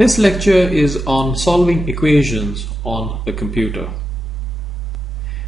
This lecture is on solving equations on the computer.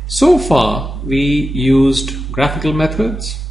So far we used graphical methods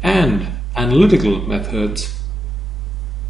and analytical methods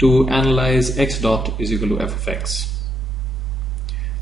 to analyze x dot is equal to f of x.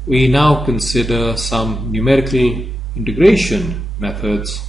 We now consider some numerical integration methods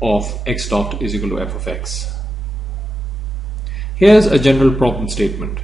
of x dot is equal to f of x. Here's a general problem statement.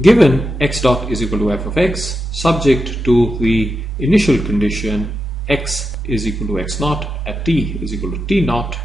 Given x dot is equal to f of x, subject to the initial condition x is equal to x naught at t is equal to t naught,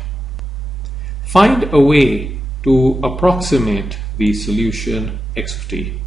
find a way to approximate the solution x of t.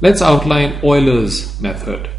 Let's outline Euler's method.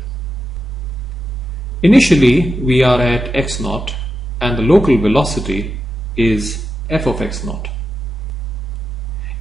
Initially, we are at x naught and the local velocity is f of x naught.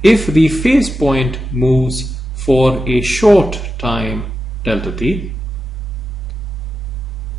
If the phase point moves for a short time delta t,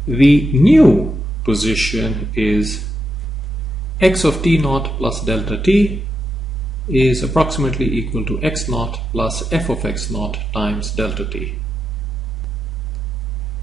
the new position is x of t naught plus delta t is approximately equal to x naught plus f of x naught times delta t,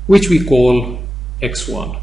which we call x1.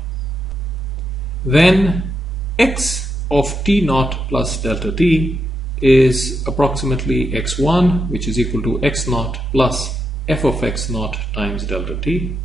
Then x of t naught plus delta t is approximately x1, which is equal to x0 plus f of x0 times delta t.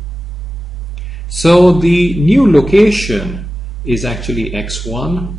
So the new location is actually x1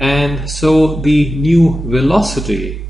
and so the new velocity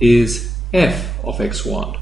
is f of x1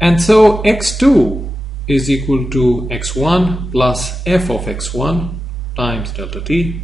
and so x2 is equal to x1 plus f of x1 times delta t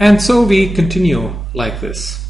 and so we continue like this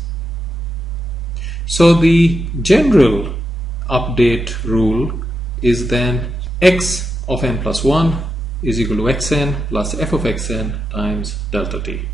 so the general update rule is then x of n plus 1 is equal to xn plus f of xn times delta t.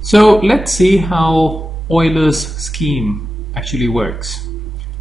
So let's see how Euler's scheme actually works.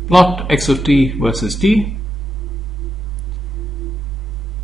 Plot x of t versus t.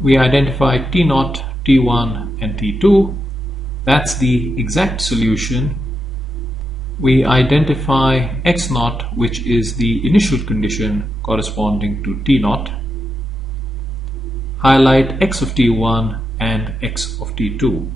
We identify t naught, t1 and t2. That's the exact solution. We identify x naught which is the initial condition corresponding to t naught highlight x of t1 and x of t2.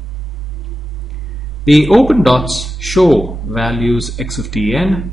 The open dots show values x of tn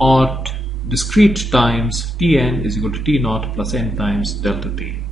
at discrete times tn is equal to t naught plus n times delta t.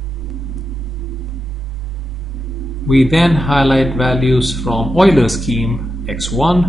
We then highlight values from Euler's scheme x1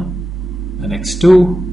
and x2.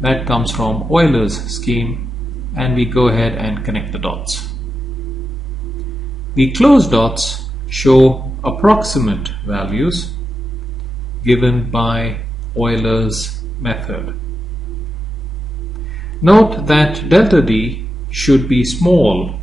That comes from Euler's scheme and we go ahead and connect the dots. The closed dots show approximate values given by Euler's method. Note that delta t should be small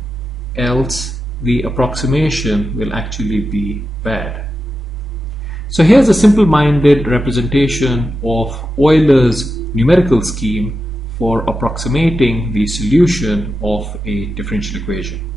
else the approximation will actually be bad. So here's a simple-minded representation of Euler's numerical scheme for approximating the solution of a differential equation.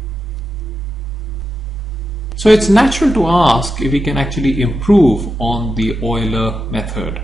So it's natural to ask if we can actually improve on the Euler method.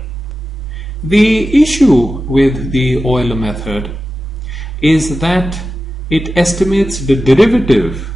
The issue with the Euler method is that it estimates the derivative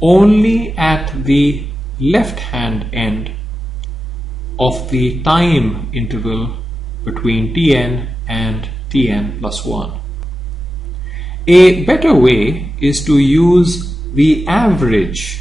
only at the left hand end of the time interval between tn and tn plus 1. A better way is to use the average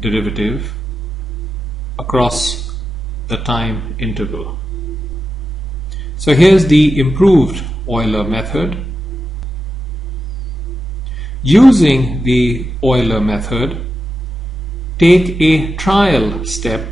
derivative across the time interval. So here's the improved Euler method. Using the Euler method, take a trial step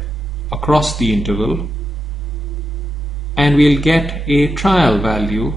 across the interval and we'll get a trial value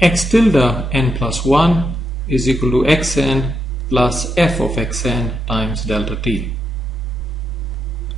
x tilde n plus 1 is equal to xn plus f of xn times delta t.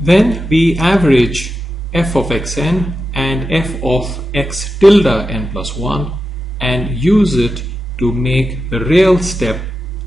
Then we average f of xn and f of x tilde n plus 1 and use it to make the real step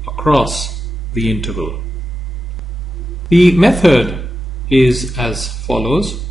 across the interval. The method is as follows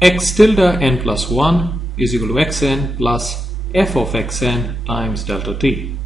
x tilde n plus 1 is equal to xn plus f of xn times delta t,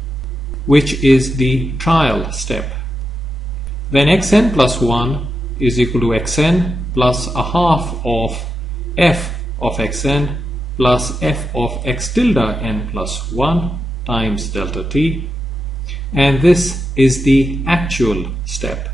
which is the trial step. Then xn plus 1 is equal to xn plus a half of f of xn plus f of x tilde n plus 1 times delta t and this is the actual step.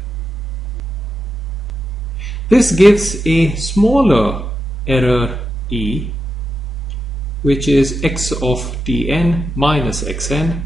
This gives a smaller error e which is x of tn minus xn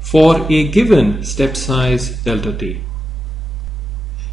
for a given step size delta t.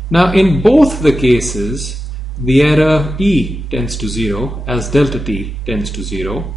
Now in both the cases the error e tends to 0 as delta t tends to 0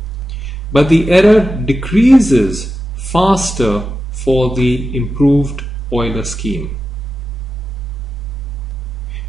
but the error decreases faster for the improved Euler scheme.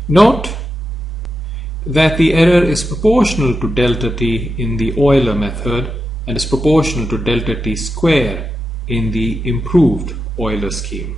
Note that the error is proportional to delta t in the Euler method and is proportional to delta t square in the improved Euler scheme.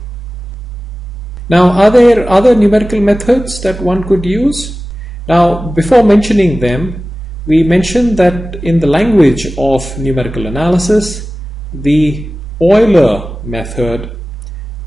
Now, are there other numerical methods that one could use? Now, before mentioning them, we mentioned that in the language of numerical analysis, the Euler method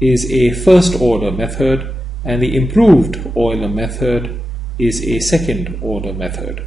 is a first order method and the improved Euler method is a second order method.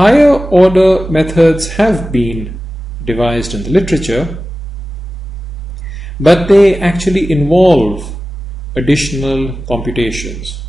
Higher order methods have been devised in the literature, but they actually involve additional computations.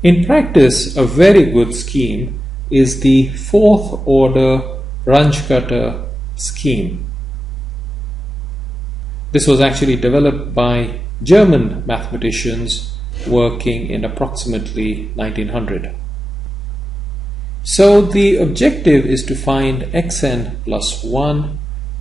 In practice, a very good scheme is the fourth order Runge-Kutta scheme. This was actually developed by German mathematicians working in approximately 1900. So the objective is to find xn plus 1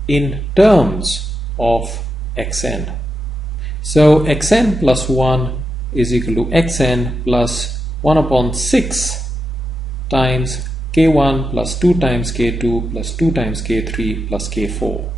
in terms of xn. So xn plus 1 is equal to xn plus 1 upon 6 times k1 plus 2 times k2 plus 2 times k3 plus k4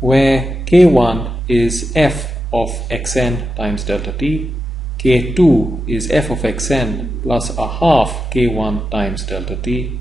where k1 is f of xn times delta t, k2 is f of xn plus a half k1 times delta t,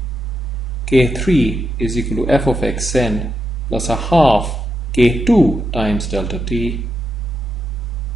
k3 is equal to f of xn plus a half k2 times delta t,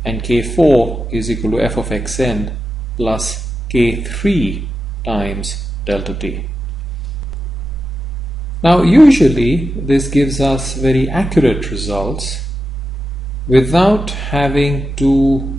and k4 is equal to f of xn plus k3 times delta t. Now usually this gives us very accurate results without having to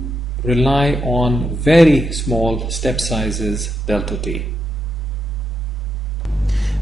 rely on very small step sizes delta t.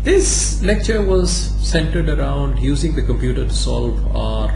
This lecture was centered around using the computer to solve our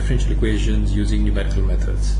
differential equations using numerical methods.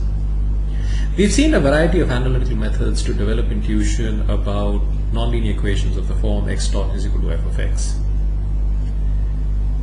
We've seen a variety of analytical methods to develop intuition about nonlinear equations of the form x dot is equal to f of x.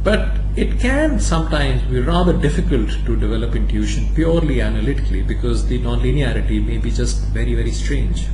But it can sometimes be rather difficult to develop intuition purely analytically because the nonlinearity may be just very, very strange.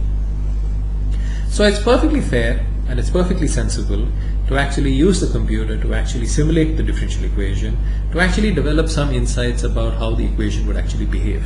So it's perfectly fair and it's perfectly sensible to actually use the computer to actually simulate the differential equation, to actually develop some insights about how the equation would actually behave.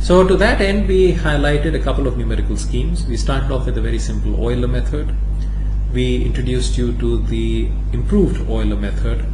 So to that end, we highlighted a couple of numerical schemes. We started off with a very simple Euler method, we introduced you to the improved Euler method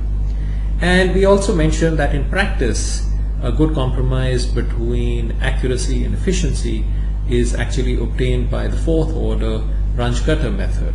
and we also mentioned that in practice a good compromise between accuracy and efficiency is actually obtained by the fourth order Runge-Kutta method.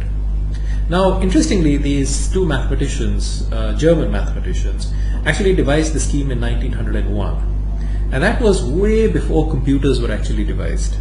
Now interestingly these two mathematicians, uh, German mathematicians, actually devised the scheme in 1901 and that was way before computers were actually devised.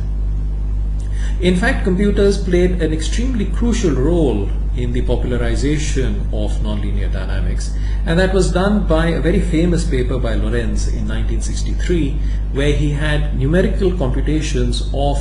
In fact, computers played an extremely crucial role in the popularization of nonlinear dynamics. And that was done by a very famous paper by Lorenz in 1963, where he had numerical computations of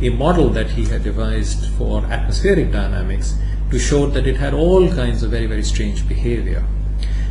a model that he had devised for atmospheric dynamics to show that it had all kinds of very, very strange behavior.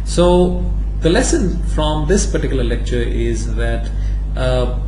So the lesson from this particular lecture is that uh,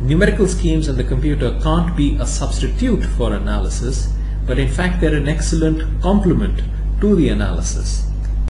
numerical schemes in the computer can't be a substitute for analysis, but in fact they're an excellent complement to the analysis.